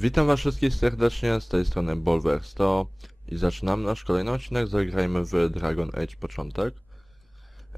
Witam was wszystkich serdecznie, z tej strony Bolwer 100 i zaczynamy nasz kolejny odcinek, zagrajmy w Dragon Age początek.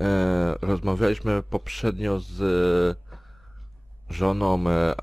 E, rozmawialiśmy poprzednio z żoną e,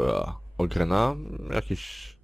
e, Ogrena jakiś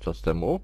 czas temu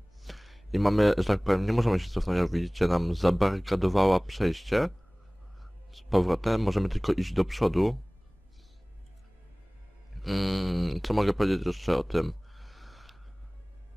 i mamy, że tak powiem, nie możemy się cofnąć, jak widzicie, nam zabarykadowała przejście z powrotem, możemy tylko iść do przodu. Mm, co mogę powiedzieć jeszcze o tym?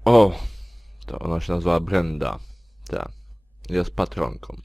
O! To ona się nazywa Brenda. Tak. Jest patronką.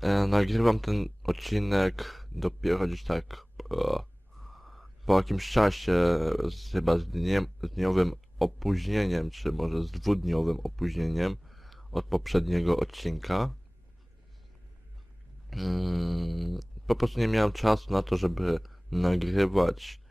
E, nagrywam ten odcinek dopiero gdzieś tak e, po jakimś czasie, z, chyba z, dniem, z dniowym opóźnieniem, czy może z dwudniowym opóźnieniem od poprzedniego odcinka. Mm, po prostu nie miałem czasu na to, żeby nagrywać.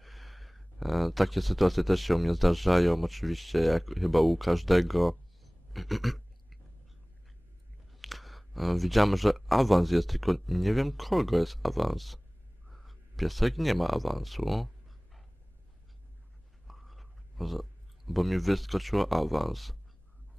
E, takie sytuacje też się u mnie zdarzają, oczywiście, jak chyba u każdego. E, Widziałem, że awans jest, tylko nie wiem kogo jest awans. Piesek nie ma awansu. Bo mi wyskoczyło awans,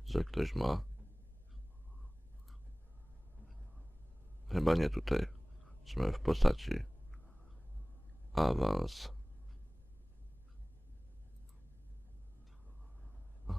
że ktoś ma. Chyba nie tutaj. Trzymaj w postaci. Awans.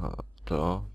Aha, to.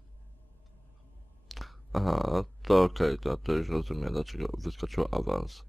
Aha, to okej, to, to już rozumiem, dlaczego wyskoczył awans.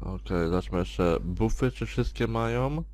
Okej, zobaczmy jeszcze buffy, czy wszystkie mają?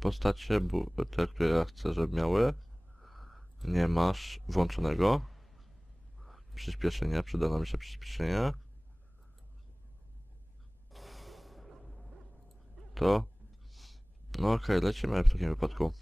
Postacie, bu te, które ja chcę, żeby miały. Nie masz włączonego. Przyspieszenie, przyda nam się przyspieszenie. To. No okej, lecimy w takim wypadku.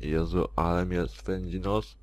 Jezu, ale mnie swędzi nos.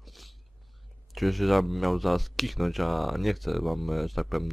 Czuję się, że miał zaraz kichnąć, a nie chcę wam, e, że tak powiem,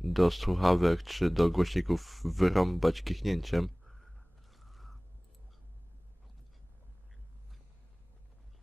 do słuchawek czy do głośników wyrąbać kichnięciem.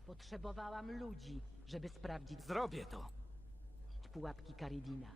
Potrzebowałam ludzi, żeby sprawdzić Zrobię to. pułapki Karidina.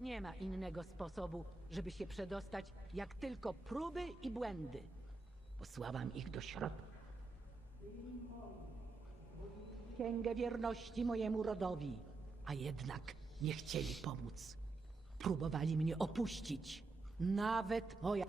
Nie ma innego sposobu, żeby się przedostać, jak tylko próby i błędy. Posłałam ich do środka. Księgę wierności mojemu rodowi, a jednak nie chcieli pomóc. Próbowali mnie opuścić. Nawet moja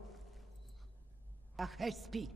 Hespit.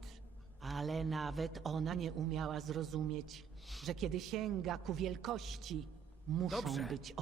Ale nawet ona nie umiała zrozumieć, że kiedy sięga ku wielkości, muszą Dobrze. być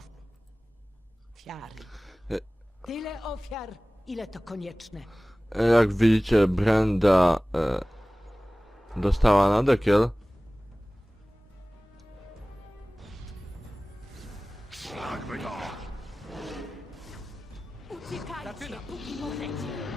ofiary. E- Tyle ofiar, ile to konieczne. E, Jak widzicie, Brenda e, dostała na dekiel. Uciekajcie, póki możecie.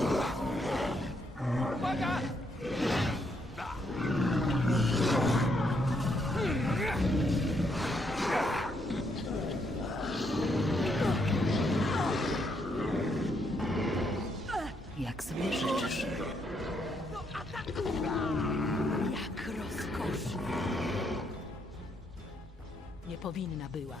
Powinna była.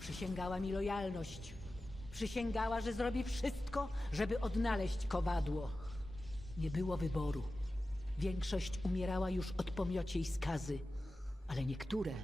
Przysięgała mi lojalność. Przysięgała, że zrobi wszystko, żeby odnaleźć kowadło. Nie było wyboru. Większość umierała już od pomiociej skazy, ale niektóre,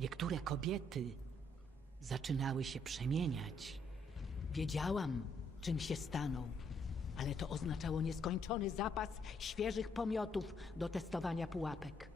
niektóre kobiety zaczynały się przemieniać. Wiedziałam, czym się staną, ale to oznaczało nieskończony zapas świeżych pomiotów do testowania pułapek.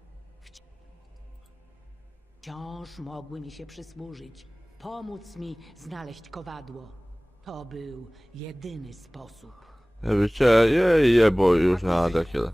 Wci- Wciąż mogły mi się przysłużyć, pomóc mi znaleźć kowadło. To był jedyny sposób. E, Wiecie, jej jebo już na dekiel.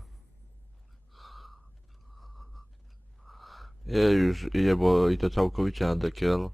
Jej już jebo i to całkowicie na dekiel.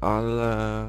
Ale...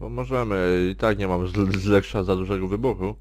Bo możemy, i tak nie mam z, z za dużego wybuchu.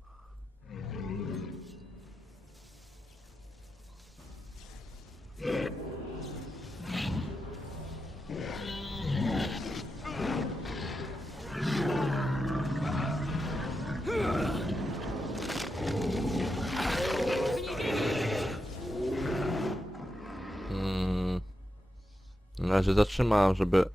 Na razie zatrzymałem, żeby...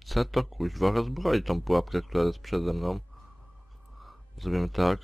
Chcę to kuźwa rozbroić tą pułapkę, która jest przede mną. Zrobimy tak.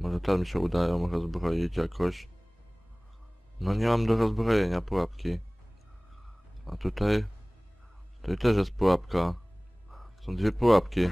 Może tam mi się udają rozbroić jakoś. No nie mam do rozbrojenia pułapki. A tutaj... Tutaj też jest pułapka. Są dwie pułapki.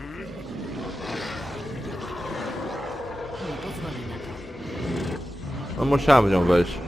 No musiałem w nią wejść.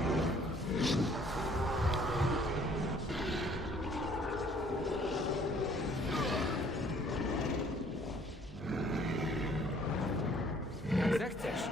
Jak zechcesz.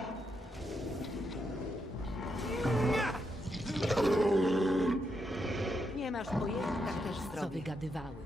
Nie masz pojęcia tak też co wygadywały.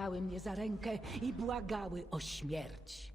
Trzymały mnie za rękę i błagały o śmierć.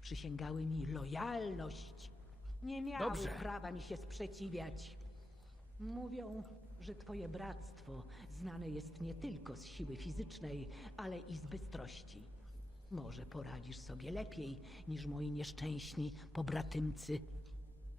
Przysięgały mi lojalność. Nie miały Dobrze. prawa mi się sprzeciwiać. Mówią, że twoje bractwo znane jest nie tylko z siły fizycznej, ale i z bystrości. Może poradzisz sobie lepiej niż moi nieszczęśni pobratymcy.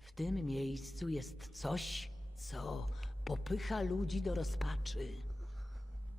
W tym miejscu jest coś, co popycha ludzi do rozpaczy.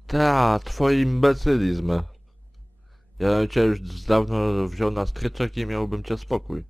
Ta, twój imbecylizm. Ja bym cię już z dawno wziął na stryczek i miałbym cię spokój.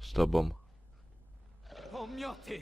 Z tobą. Pomioty!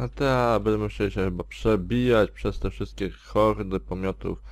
No ta, będę musiał się chyba przebijać przez te wszystkie hordy pomiotów.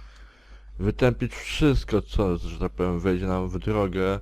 Wytępić wszystko, co, że tak powiem, wejdzie nam w drogę,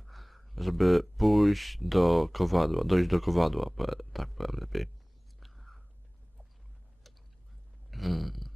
żeby pójść do kowadła, dojść do kowadła, tak powiem lepiej.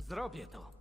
Zrobię to.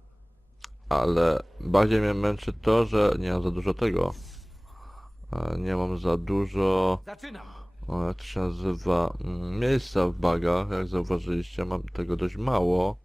Ale bardziej mnie męczy to, że nie mam za dużo tego. E, Nie mam za dużo, Zaczynam. Jak się nazywa, mm, miejsca w bagach, jak zauważyliście, mam tego dość mało.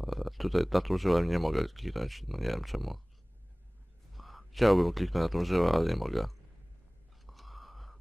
E, Tutaj na tą żyłę nie mogę kliknąć, no nie wiem czemu. Chciałbym kliknąć na tą żyłę, ale nie mogę.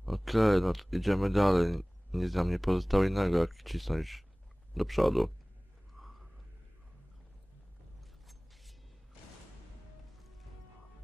Okej, no to idziemy dalej. Nic nam nie pozostało innego, jak cisnąć do przodu.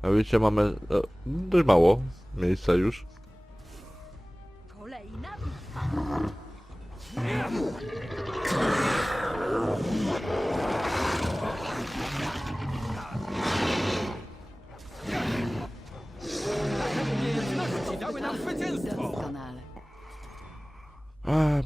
A widzicie, mamy e, dość mało miejsca już.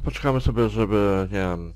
Poczekamy sobie, żeby, nie wiem,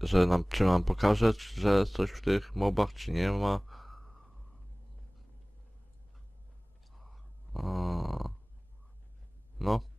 że nam, czy nam pokaże, że coś w tych mobach, czy nie ma. No.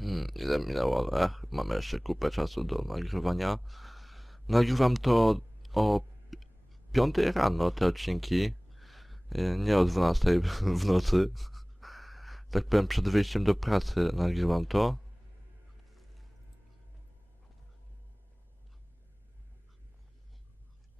Hmm, ile minęło? Ech, mamy jeszcze kupę czasu do nagrywania. Nagrywam to o 5 rano, te odcinki. E, Nie o 12 w nocy tak powiem, przed wyjściem do pracy nagrywam to.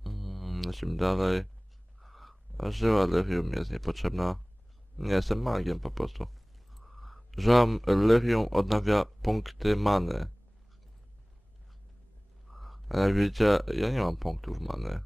Mm, Lecimy dalej. A żyła lyrium jest niepotrzebna. Nie jestem magiem po prostu. Żyła lyrium odnawia punkty many. Ale widzicie, ja nie mam punktów many.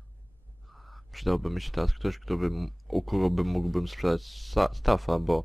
Przydałby mi się teraz ktoś, kto by, u kogo bym mógłbym sprzedać staffa, bo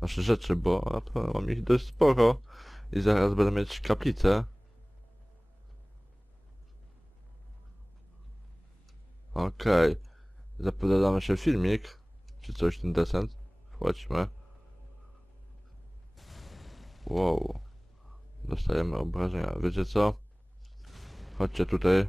nasze rzeczy, bo mam ich dość sporo i zaraz będę mieć kaplicę. Okej. Zapowiadamy się filmik, czy coś ten desent. Wchodźmy. Wow. Dostajemy obrażenia. Wiecie co? Chodźcie tutaj.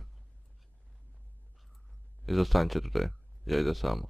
I zostańcie tutaj. Ja idę sam.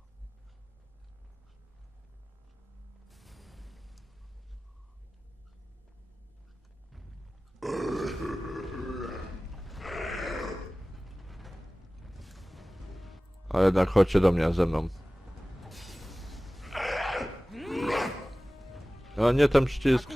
A jednak chodźcie do mnie ze mną. A nie ten przycisk.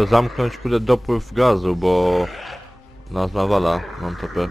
Muszę zamknąć kurde dopływ gazu, bo nas nawala mam topę.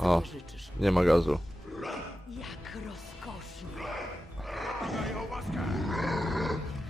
O. życzysz. Nie ma gazu. Jak rozkosznie.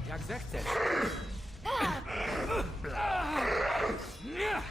Jak zechcesz.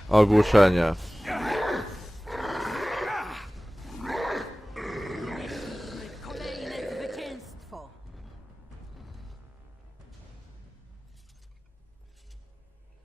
Ogłuszenie.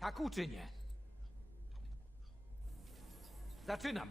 Tak uczynię. Zaczynam.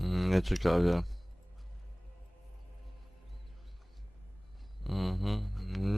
Mm, Nieciekawie. Mhm,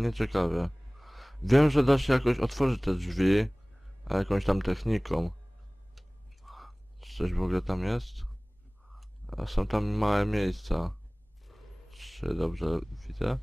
nieciekawie. Wiem, że da się jakoś otworzyć te drzwi, a jakąś tam techniką. Czy coś w ogóle tam jest? A są tam małe miejsca. Czy dobrze widzę?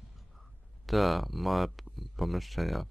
Te, małe p- pomieszczenia.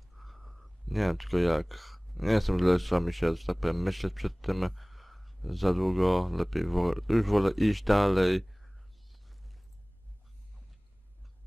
Nie wiem tylko jak. Nie jestem lepsza mi się, że tak powiem, myśleć przed tym za długo, lepiej już wolę iść dalej.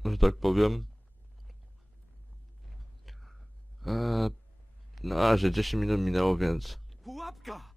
Że tak powiem. Eee, na razie 10 minut minęło, więc Pułapka!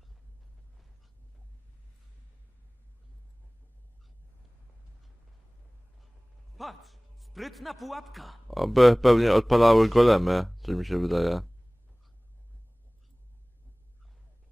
Sprytna pułapka. oby pewnie odpalały golemy, coś mi się wydaje.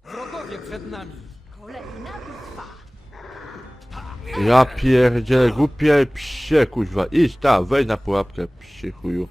Wrogowie przed nami. Kolejna bitwa. Ja pierdzielę, głupie psie, kuźwa, idź ta, wejdź na pułapkę, psie chuju.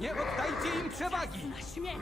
Nie oddajcie im przewagi. Na śmierć.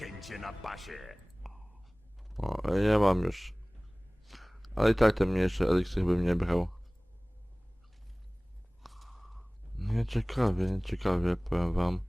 Nacięcie na pasie. O, nie mam już. Ale i tak ten mniejszy eliksir bym nie brał. Nieciekawie, nieciekawie, powiem wam.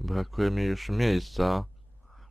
Brakuje mi już miejsca.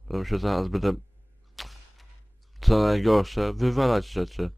Bo się zaraz będę... Co najgorsze, wywalać rzeczy.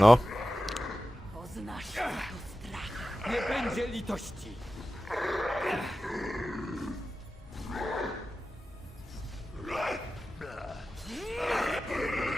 No, Poznasz tego strachu. Nie będzie litości.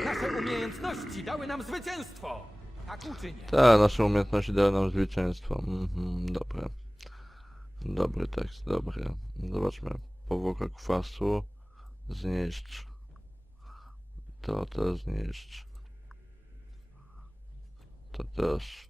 Nasze umiejętności dały nam zwycięstwo. Tak uczynię. te nasze umiejętności dały nam zwycięstwo. Mhm, dobre. Dobry tekst, dobry. Zobaczmy. Powłoka kwasu. Zniszcz. To też zniszcz. To też.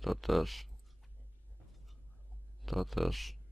To też. To też.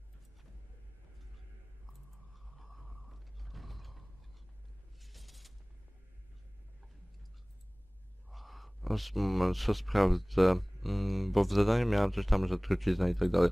Moment, co sprawdzę. Mm, bo w zadaniu miałem coś tam, że trucizna i tak dalej.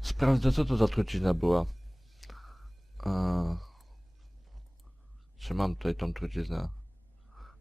Sprawdzę, co to za trucizna była. A... Czy mam tutaj tą truciznę?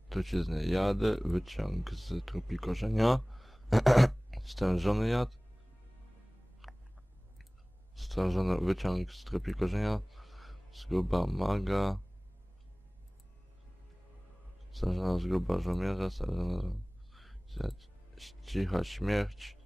Truciznę jady, wyciąg z trupi korzenia, stężony jad, stężony wyciąg z trupi korzenia, zguba maga, stężona zguba żołnierza, stężona cicha śmierć,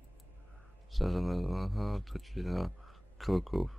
stężona, trucizna kruków.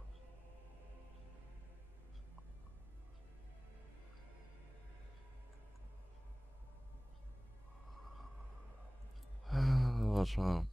Zobaczmy.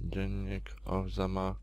Dziennik, och, zamach,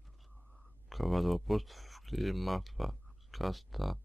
kowadło pustki, martwa kasta,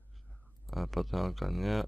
e, potęga nie,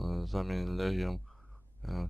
e, zamień legią, e,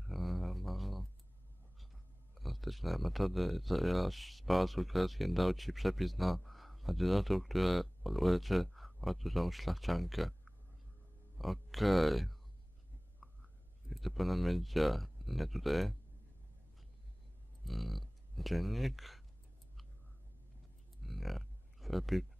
e, metody, zawierasz z pałacu dał ci przepis na antidotum, które uleczy otużą szlachciankę. Okej. I to powinno mieć gdzie? Nie tutaj. Mm, Dziennik. Nie.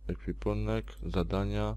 Ekwipunek, zadania.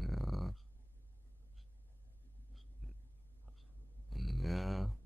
Nie. Nie.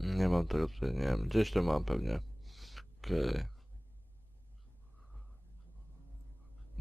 Nie mam tego nie wiem, gdzieś to mam pewnie. Okej.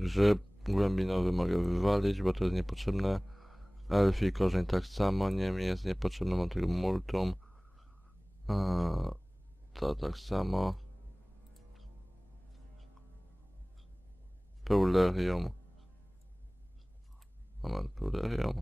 Grzyb głębinowy mogę wywalić, bo to jest niepotrzebne. Elfi korzeń tak samo, nie jest niepotrzebne, mam tego multum. To tak samo. Peulerium. Moment, peulerium.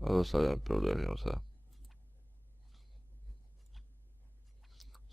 Zostawiam peulerium sobie.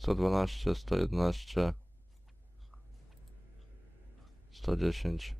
112, 111, 110,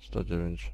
109.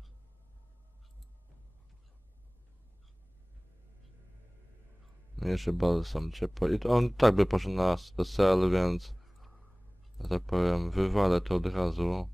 Mniejszy balsam ciepło i to on tak by poszedł na SL, więc że tak powiem wywalę to od razu.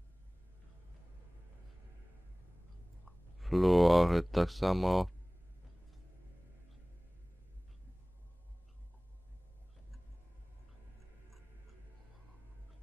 Fluory tak samo.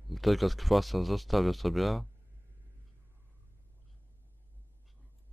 Butelka z kwasem zostawię sobie.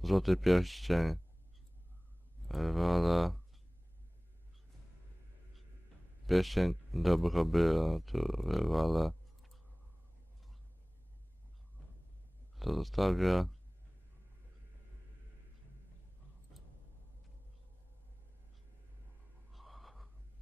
Złoty pierścień. Wywalę. Pierścień dobrobytu wywalę. To zostawię.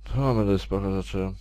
Tu mamy dość sporo rzeczy.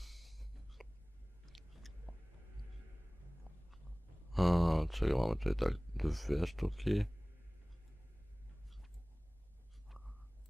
A, czego mamy tutaj tak dwie sztuki.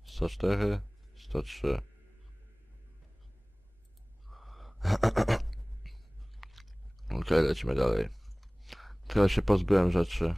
104, 103. Okej, lecimy dalej. Teraz się pozbyłem rzeczy.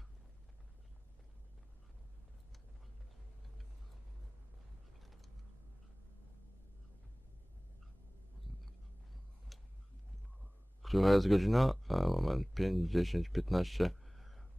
Która jest godzina? A, moment, 5, 10, 15.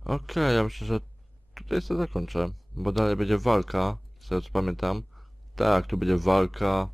Okej, ja myślę, że tutaj sobie zakończę, bo dalej będzie walka, z tego co pamiętam. Tak, tu będzie walka.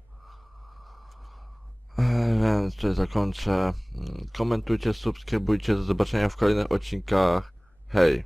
Więc tutaj zakończę. Mm, Komentujcie, subskrybujcie, do zobaczenia w kolejnych odcinkach. Hej!